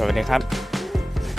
สวัสดีครับ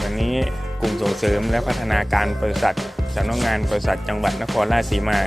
วันนี้กลุ่มส่งเสริมและพัฒนาการบริษัทสำนักงานบริษัทจังหวัดนครราชสีมา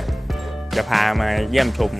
จะพามาเยี่ยมชม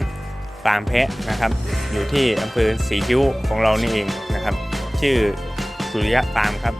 ฟาร์มแพะนะครับ อยู่ที่อำเภอสีคิ้วของเรานี่เองนะครับ ชื่อสุริยะฟาร์มครับ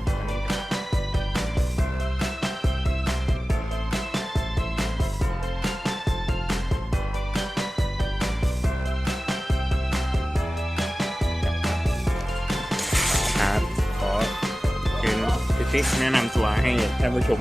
พี่ติ๊กแนะนำตัวให้ท่านผู้ชม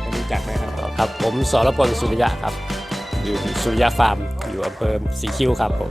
ได้รู้จักนะครับครับผมสรพลสุริยะครับ อยู่สุริยะฟาร์ม อยู่อำเภอสีคิ้วครับผม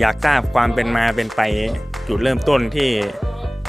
อยากทราบความเป็นมาเป็นไปจุดเริ่มต้นที่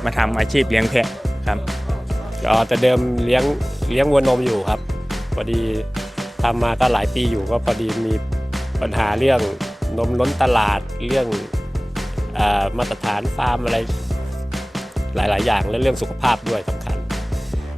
มาทำอาชีพเลี้ยงแพะครับก็แต่เดิมเลี้ยงเลี้ยงวัวนมอยู่ครับพอดีทำมาก็หลายปีอยู่ก็พอดีมีปัญหาเรื่องนมล้นตลาดเรื่องอามาตรฐานฟาร์มอะไร หลาย ๆ อย่างและเรื่องสุขภาพด้วยสำคัญ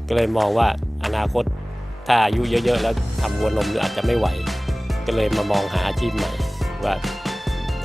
ก็เลยมองว่าอนาคตถ้าอายุเยอะ ๆ แล้วทำวัวนมอาจจะไม่ไหว ก็เลยมามองหาอาชีพใหม่ ว่า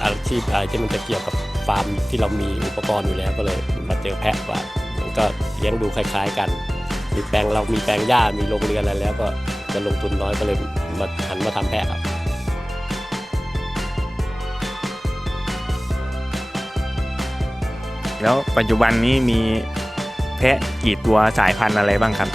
อาชีพอะไรที่มันจะเกี่ยวกับฟาร์มที่เรามีอุปกรณ์อยู่แล้วก็เลยมาเจอแพะว่ามันก็เลี้ยงดูคล้าย ๆ กัน มีแปลงเรามีแปลงหญ้ามีโรงเรือนอะไรแล้วก็จะลงทุนน้อยก็เลยมาหันมาทำแพะครับ แล้วปัจจุบันนี้มีแพะกี่ตัวสายพันธุ์อะไรบ้างครับ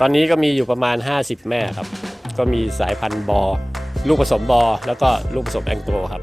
ตอนนี้ก็มีอยู่ประมาณ 50 แม่ครับ ก็มีสายพันธุ์บอ ลูกผสมบอ แล้วก็ลูกผสมแองโกลครับ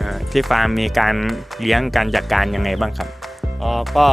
อ่าที่ฟาร์มมีการเลี้ยงการจัดการยังไงบ้างครับ อ๋อก็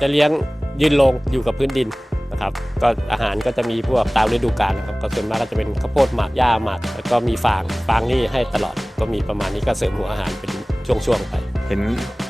จะเลี้ยงยืนลงอยู่กับพื้นดินนะครับ ก็อาหารก็จะมีพวกตามฤดูกาลนะครับ ก็ส่วนมากก็จะเป็นข้าวโพดหมากหญ้าหมากแล้วก็มีฟาง ฟางนี่ให้ตลอด ก็มีประมาณนี้ก็เสริมหัวอาหารเป็นช่วงๆไป เห็น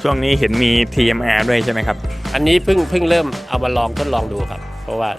ช่วงนี้เห็นมี TMR ด้วยใช่ไหมครับ อันนี้เพิ่งเพิ่งเริ่มเอามาลองทดลองดูครับ เพราะว่า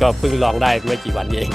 ก็เพิ่งลองได้ไม่กี่วันนี้เอง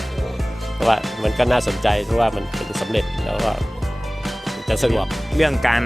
เพราะว่ามันก็น่าสนใจเพราะว่ามันเป็นสำเร็จแล้วก็จะสะดวกเรื่องการ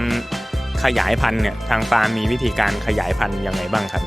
ขยายพันธุ์เนี่ยทางฟาร์มมีวิธีการขยายพันธุ์ยังไงบ้างครับ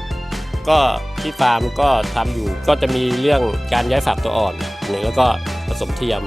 ก็ที่ฟาร์มก็ทำอยู่ก็จะมีเรื่องการย้ายฝักตัวอ่อนหนึ่งแล้วก็ผสมเทียม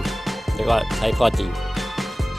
แล้วก็ใช้ข้อจริง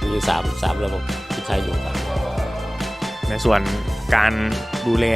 มีอยู่สามสามระบบที่ใช้อยู่ครับ ในส่วนการดูแล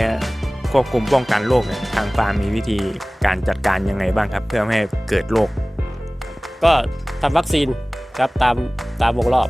ควบคุมป้องกันโรคเนี่ยทางฟาร์มมีวิธีการจัดการยังไงบ้างครับ เพื่อไม่ให้เกิดโรคก็ทำวัคซีนครับตามตามวงรอบ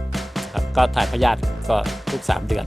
ครับก็ถ่ายพยาธิก็ทุก 3 เดือน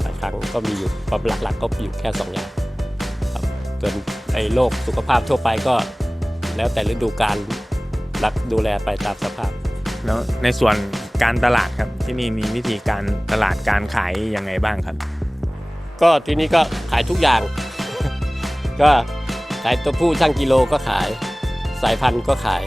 หลายครั้งก็มีอยู่ความหลักๆก็อยู่แค่2อย่างครับส่วนไอ้โรคสุขภาพทั่วไปก็แล้วแต่ฤดูกาลรักดูแลไปตามสภาพ แล้วในส่วนการตลาดครับที่นี่มีวิธีการตลาดการขายยังไงบ้างครับ ก็ทีนี้ก็ขายทุกอย่าง ก็ขายตัวผู้ช่างกิโลก็ขาย สายพันธุ์ก็ขาย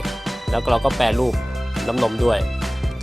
แล้วก็เราก็แปรรูปน้ำนมด้วย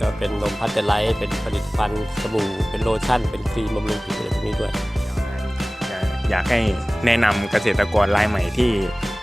ก็เป็นนมพัชเจอร์ไลท์เป็นผลิตภัณฑ์สบู่เป็นโลชั่น เป็นครีมบำรุงผิวอะไรพวกนี้ด้วย อยากให้แนะนำเกษตรกรรายใหม่ที่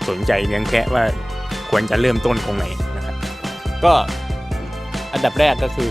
สนใจเลี้ยงแพะว่าควรจะเริ่มต้นตรงไหนนะครับก็อันดับแรกก็คือ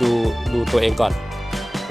ดูดูตัวเองก่อน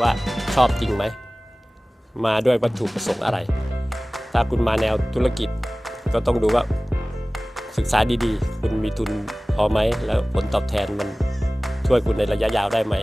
ว่าชอบจริงไหม มาด้วยวัตถุประสงค์อะไร ถ้าคุณมาแนวธุรกิจก็ต้องดูว่าศึกษาดีๆ คุณมีทุนพอไหม แล้วผลตอบแทนมันช่วยคุณในระยะยาวได้ไหม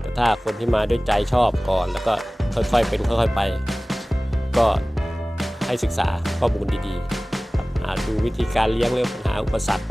แต่ถ้าคนที่มาด้วยใจชอบก่อน แล้วก็ค่อยๆเป็นค่อยๆไป ก็ให้ศึกษาข้อมูลดีๆหาดูวิธีการเลี้ยงเรื่องปัญหาอุปสรรค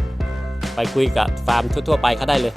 ไปคุยกับฟาร์มทั่วๆไปเขาได้เลย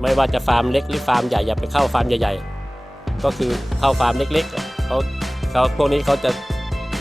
ไม่ว่าจะฟาร์มเล็กหรือฟาร์มใหญ่อย่าไปเข้าฟาร์มใหญ่ๆ ก็คือเข้าฟาร์มเล็กๆ เขาเขาพวกนี้เขาจะ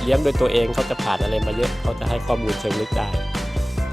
เลี้ยงด้วยตัวเองเขาจะผ่านอะไรมาเยอะเขาจะให้ข้อมูลเชิงลึกได้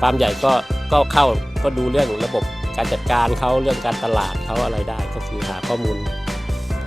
ฟาร์มใหญ่ก็ก็เข้าก็ดูเรื่องระบบการจัดการเขาเรื่องการตลาดเขาอะไรได้ ก็คือหาข้อมูล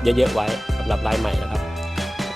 เยอะๆไว้สำหรับรายใหม่นะครับ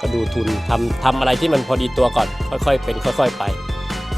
ก็ดูทุนทำทำอะไรที่มันพอดีตัวก่อน ค่อยๆ เป็นค่อย ๆ ไป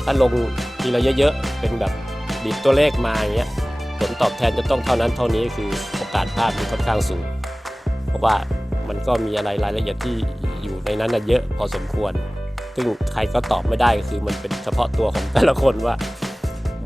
ถ้าลงทีละเยอะๆเป็นแบบดีดตัวเลขมาอย่างเงี้ยผลตอบแทนจะต้องเท่านั้นเท่านี้คือโอกาสพลาดมันค่อนข้างสูง เพราะว่า มันก็มีอะไรรายละเอียดที่อยู่ในนั้นน่ะเยอะพอสมควร ซึ่งใครก็ตอบไม่ได้ก็คือมันเป็นเฉพาะตัวของแต่ละคนว่า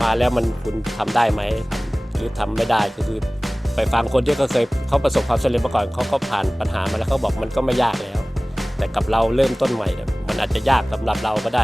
มาแล้วมันคุณทำได้ไหมหรือทำไม่ได้ก็คือไปฟังคนที่เขาเคยเขาประสบความสำเร็จมาก่อนเขาก็ผ่านปัญหามาแล้วเขาบอกมันก็ไม่ยากแล้ว แต่กับเราเริ่มต้นใหม่เนี่ยมันอาจจะยากสำหรับเราก็ได้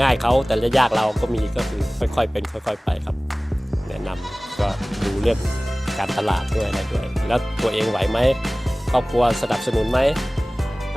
ง่ายเขาแต่จะยากเราก็มีก็คือค่อยๆเป็นค่อยๆไปครับ แนะนำก็ดูเรื่องการตลาดด้วยอะไรด้วย แล้วตัวเองไหวไหม รอบครัวสนับสนุนไหม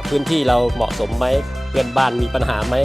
พื้นที่เราเหมาะสมไหมเพื่อนบ้านมีปัญหาไหม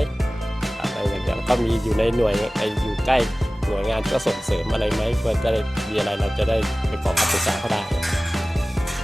อะไรอย่างแล้วก็มีอยู่ในหน่วยไออยู่ใกล้หน่วยงานก็ส่งเสริมอะไรไหมเพื่อจะได้มีอะไรเราจะได้ไปขอคำปรึกษาเขาได้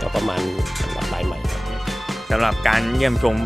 ก็ประมาณนี้สำหรับรายใหม่สำหรับการเยี่ยมชม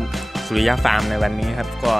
สุริยะฟาร์มในวันนี้ครับก็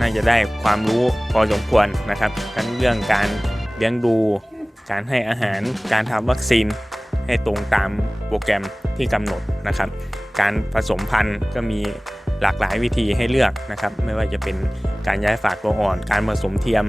น่าจะได้ความรู้พอสมควรนะครับทั้งเรื่องการเลี้ยงดู การให้อาหารการทำวัคซีนให้ตรงตามโปรแกรม ที่กำหนดนะครับ การผสมพันธุ์ก็มีหลากหลายวิธีให้เลือกนะครับ ไม่ว่าจะเป็นการย้ายฝากตัวอ่อน การผสมเทียม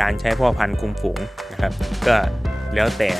การใช้พ่อพันธุ์คุมฝูงนะครับ ก็แล้วแต่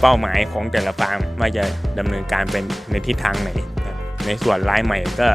เป้าหมายของแต่ละฟาร์มว่าจะดำเนินการเป็นในทิศทางไหน ในส่วนรายใหม่ก็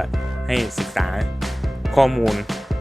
ให้ศึกษาข้อมูล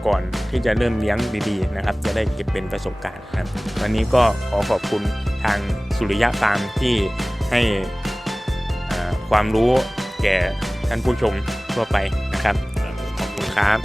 ก่อนที่จะเริ่มเลี้ยงดีๆนะครับ จะได้เก็บเป็นประสบการณ์ครับ วันนี้ก็ขอขอบคุณทางสุริยะฟาร์มที่ให้ ความรู้แก่ท่านผู้ชมทั่วไปนะครับ ขอบคุณครับ